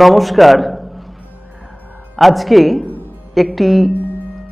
নমস্কার। আজকে একটি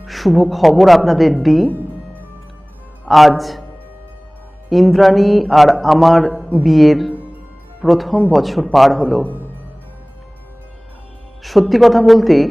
শুভ খবর আপনাদের দিই। আজ ইন্দ্রাণী আর আমার বিয়ের প্রথম বছর পার হলো। সত্যি কথা বলতে,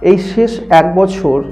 এই শেষ এক বছর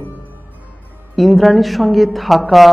ইন্দ্রাণীর সঙ্গে থাকা,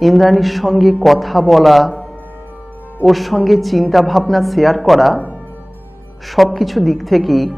ইন্দ্রাণীর সঙ্গে কথা বলা, ওর সঙ্গে চিন্তা ভাবনা শেয়ার করা সব কিছু দিক থেকেই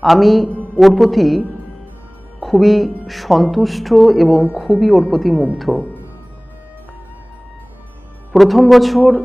আমি ওর প্রতি খুবই সন্তুষ্ট এবং খুবই ওর প্রতি মুগ্ধ। প্রথম বছর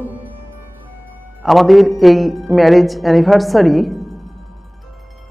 আমাদের এই ম্যারেজ অ্যানিভার্সারি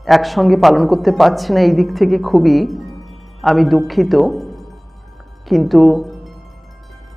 একসঙ্গে পালন করতে পারছি না এই দিক থেকে খুবই। আমি দুঃখিত। কিন্তু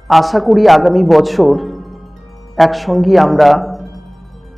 আশা করি আগামী বছর একসঙ্গেই আমরা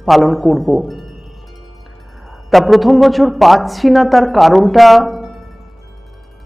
পালন করব। তা প্রথম বছর পাচ্ছি না তার কারণটা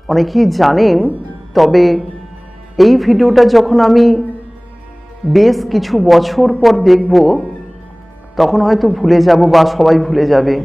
অনেকেই জানেন, তবে এই ভিডিওটা যখন আমি বেশ কিছু বছর পর দেখব, তখন হয়তো ভুলে যাব বা সবাই ভুলে যাবে।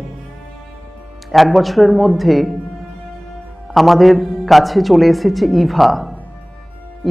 এক বছরের মধ্যে আমাদের কাছে চলে এসেছে ইভা।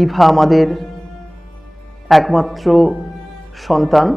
ইভা আমাদের একমাত্র সন্তান।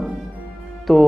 তো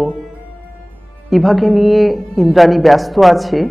ইভাকে নিয়ে ইন্দ্রাণী ব্যস্ত আছে।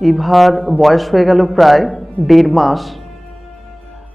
ইভার বয়স হয়ে গেল প্রায় দেড় মাস।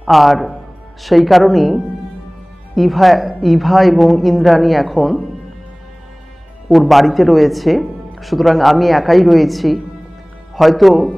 আর সেই কারণেই ইভা ইভা এবং ইন্দ্রাণী এখন ওর বাড়িতে রয়েছে। সুতরাং আমি একাই রয়েছি। হয়তো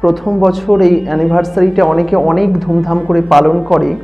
প্রথম বছর এই অ্যানিভার্সারিটা অনেকে অনেক ধুমধাম করে পালন করে।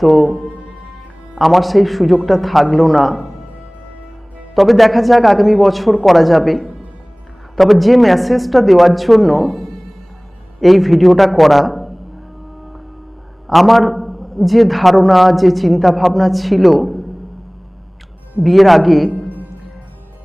তো আমার সেই সুযোগটা থাকল না। তবে দেখা যাক আগামী বছর করা যাবে। তবে যে মেসেজটা দেওয়ার জন্য এই ভিডিওটা করা, আমার যে ধারণা, যে চিন্তা ভাবনা ছিল বিয়ের আগে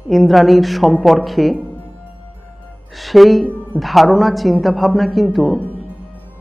ইন্দ্রাণীর সম্পর্কে, সেই ধারণা চিন্তা ভাবনা কিন্তু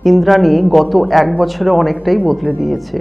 ইন্দ্রাণী গত এক বছরে অনেকটাই বদলে দিয়েছে।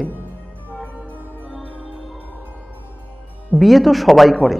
বিয়ে তো সবাই করে।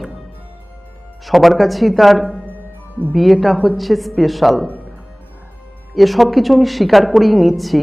সবার কাছেই তার বিয়েটা হচ্ছে স্পেশাল এসব কিছু আমি স্বীকার করেই নিচ্ছি।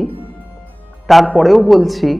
তারপরেও বলছি,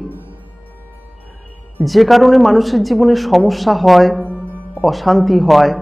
যে কারণে মানুষের জীবনে সমস্যা হয়, অশান্তি হয়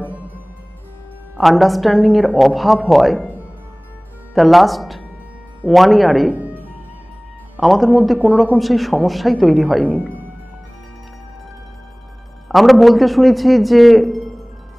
আন্ডারস্ট্যান্ডিংয়ের অভাব হয় তা লাস্ট ওয়ান ইয়ারে আমাদের মধ্যে কোনো রকম সেই সমস্যাই তৈরি হয়নি। আমরা বলতে শুনেছি যে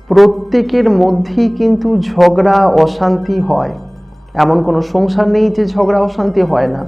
প্রত্যেকের মধ্যেই কিন্তু ঝগড়া, অশান্তি হয়। এমন কোনো সংসার নেই যে ঝগড়া, অশান্তি হয় না।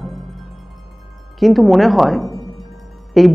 কিন্তু মনে হয়, এই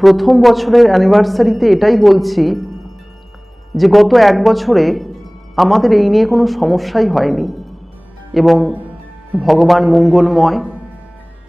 প্রথম বছরের অ্যানিভার্সারিতে এটাই বলছি যে গত এক বছরে আমাদের এই নিয়ে কোনো সমস্যাই হয়নি এবং ভগবান মঙ্গলময়,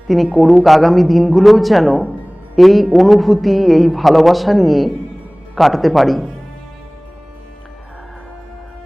তিনি করুক আগামী দিনগুলোও যেন এই অনুভূতি, এই ভালোবাসা নিয়ে কাটাতে পারি।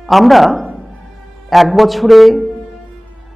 আমরা এক বছরে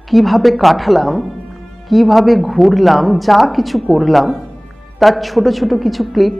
কীভাবে কাটালাম, কীভাবে ঘুরলাম, যা কিছু করলাম, তার ছোট ছোট কিছু ক্লিপ,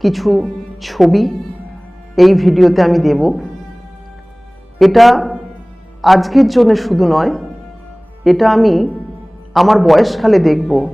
কিছু ছবি এই ভিডিওতে আমি দেব। এটা আজকের জন্য শুধু নয়, এটা আমি আমার বয়সকালে দেখব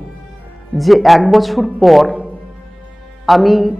যে এক বছর পর আমি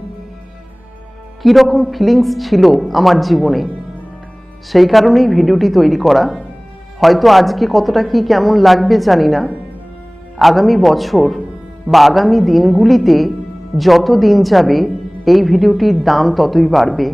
কীরকম ফিলিংস ছিল আমার জীবনে। সেই কারণেই ভিডিওটি তৈরি করা। হয়তো আজকে কতটা কি কেমন লাগবে জানি না। আগামী বছর বা আগামী দিনগুলিতে যত দিন যাবে, এই ভিডিওটির দাম ততই বাড়বে।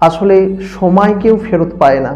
আসলে সময় কেউ ফেরত পায় না।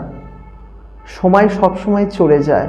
সময় সবসময় চলে যায়।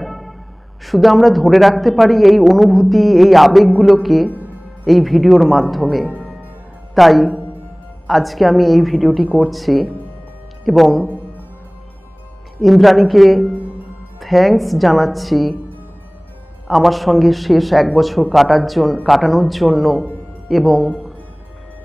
শুধু আমরা ধরে রাখতে পারি এই অনুভূতি, এই আবেগগুলোকে এই ভিডিওর মাধ্যমে। তাই আজকে আমি এই ভিডিওটি করছি। এবং ইন্দ্রাণীকে থ্যাঙ্কস জানাচ্ছি আমার সঙ্গে শেষ এক বছর কাটার জন্য কাটানোর জন্য এবং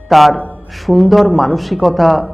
তার সুন্দর মানসিকতা,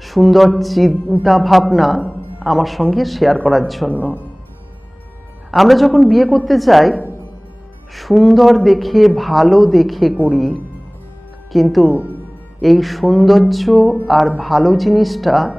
সুন্দর চিন্তা ভাবনা আমার সঙ্গে শেয়ার করার জন্য। আমরা যখন বিয়ে করতে চাই সুন্দর দেখে, ভালো দেখে করি, কিন্তু এই সৌন্দর্য আর ভালো জিনিসটা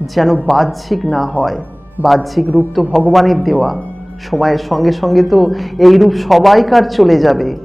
যেন বাহ্যিক না হয়, বাহ্যিক রূপ তো ভগবানের দেওয়া। সময়ের সঙ্গে সঙ্গে তো এই রূপ সবাইকার চলে যাবে।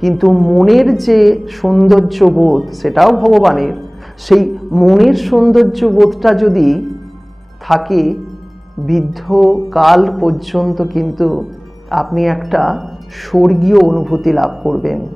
কিন্তু মনের যে সৌন্দর্য বোধ সেটাও ভগবানের। সেই মনের সৌন্দর্য বোধটা যদি থাকে, বৃদ্ধ কাল পর্যন্ত কিন্তু আপনি একটা স্বর্গীয় অনুভূতি লাভ করবেন।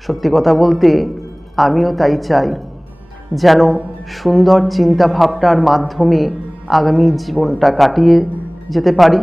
সত্যি কথা বলতে, আমিও তাই চাই। যেন সুন্দর চিন্তা ভাবনার মাধ্যমে আগামী জীবনটা কাটিয়ে যেতে পারি।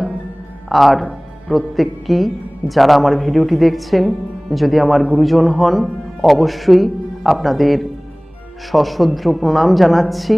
আর প্রত্যেককেই যারা আমার ভিডিওটি দেখছেন, যদি আমার গুরুজন হন, অবশ্যই আপনাদের সশ্রদ্ধ প্রণাম জানাচ্ছি।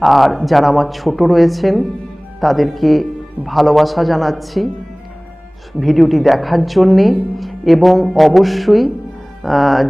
আর যারা আমার ছোট রয়েছেন, তাদেরকে ভালোবাসা জানাচ্ছি ভিডিওটি দেখার জন্যে। এবং অবশ্যই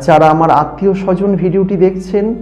যারা আমার আত্মীয় স্বজন ভিডিওটি দেখছেন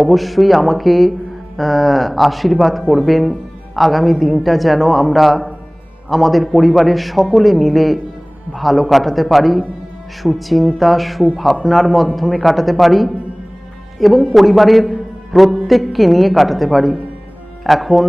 অবশ্যই আমাকে আশীর্বাদ করবেন। আগামী দিনটা যেন আমরা আমাদের পরিবারের সকলে মিলে ভালো কাটাতে পারি, সুচিন্তা, সুভাবনার মাধ্যমে কাটাতে পারি এবং পরিবারের প্রত্যেককে নিয়ে কাটাতে পারি। এখন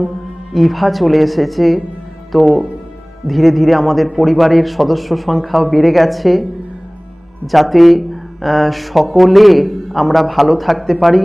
ইভা চলে এসেছে, তো ধীরে ধীরে আমাদের পরিবারের সদস্য সংখ্যাও বেড়ে গেছে যাতে সকলে আমরা ভালো থাকতে পারি।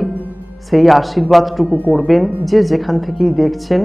সেই আশীর্বাদটুকু করবেন যে যেখান থেকেই দেখছেন।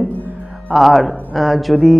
আর যদি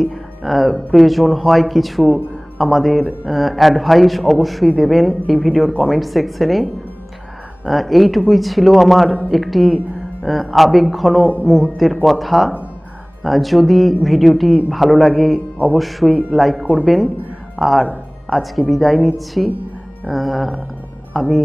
প্রয়োজন হয় কিছু আমাদের অ্যাডভাইস অবশ্যই দেবেন এই ভিডিওর কমেন্ট সেকশনে এইটুকুই ছিল আমার একটি আবেগঘন মুহূর্তের কথা। যদি ভিডিওটি ভালো লাগে অবশ্যই লাইক করবেন। আর আজকে বিদায় নিচ্ছি। আমি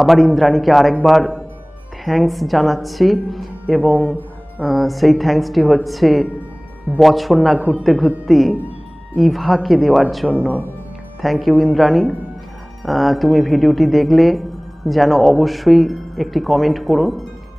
আবার ইন্দ্রাণীকে আরেকবার থ্যাঙ্কস জানাচ্ছি এবং সেই থ্যাঙ্কসটি হচ্ছে বছর না ঘুরতে ঘুরতে ইভাকে দেওয়ার জন্য। Thank you Indrani. তুমি ভিডিওটি দেখলে যেন অবশ্যই একটি কমেন্ট করো,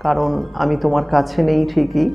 কারণ আমি তোমার কাছে নেই ঠিকই,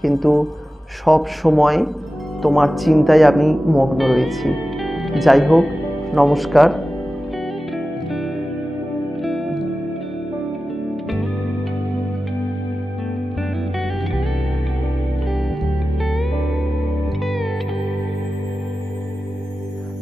কিন্তু সব সময় তোমার চিন্তায় আমি মগ্ন রয়েছি। যাই হোক, নমস্কার।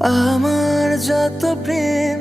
আমার যত প্রেম,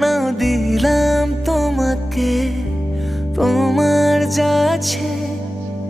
নাও দিলাম তোমাকে। তোমার যাচ্ছে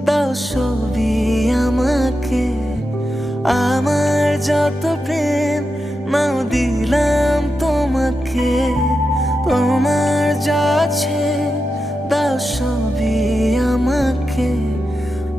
দাও সবই আমাকে। আমার যত প্রেম, নাও দিলাম তোমাকে। তোমার যাচ্ছে দাও সবই আমাকে।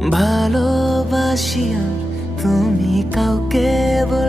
ভালোবাসি আর তুমি কাউকে বলবে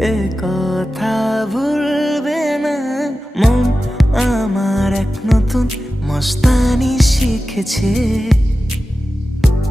এ কথা ভুলবে না। মন আমার এক নতুন মস্তানি শিখেছে।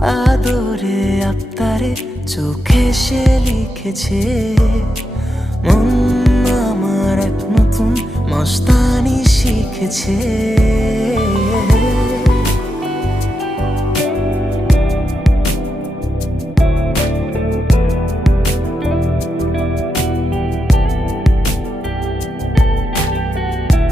আদরে আপ্তারে চোখে সে লিখেছে। মন আমার এক নতুন মস্তানি শিখেছে।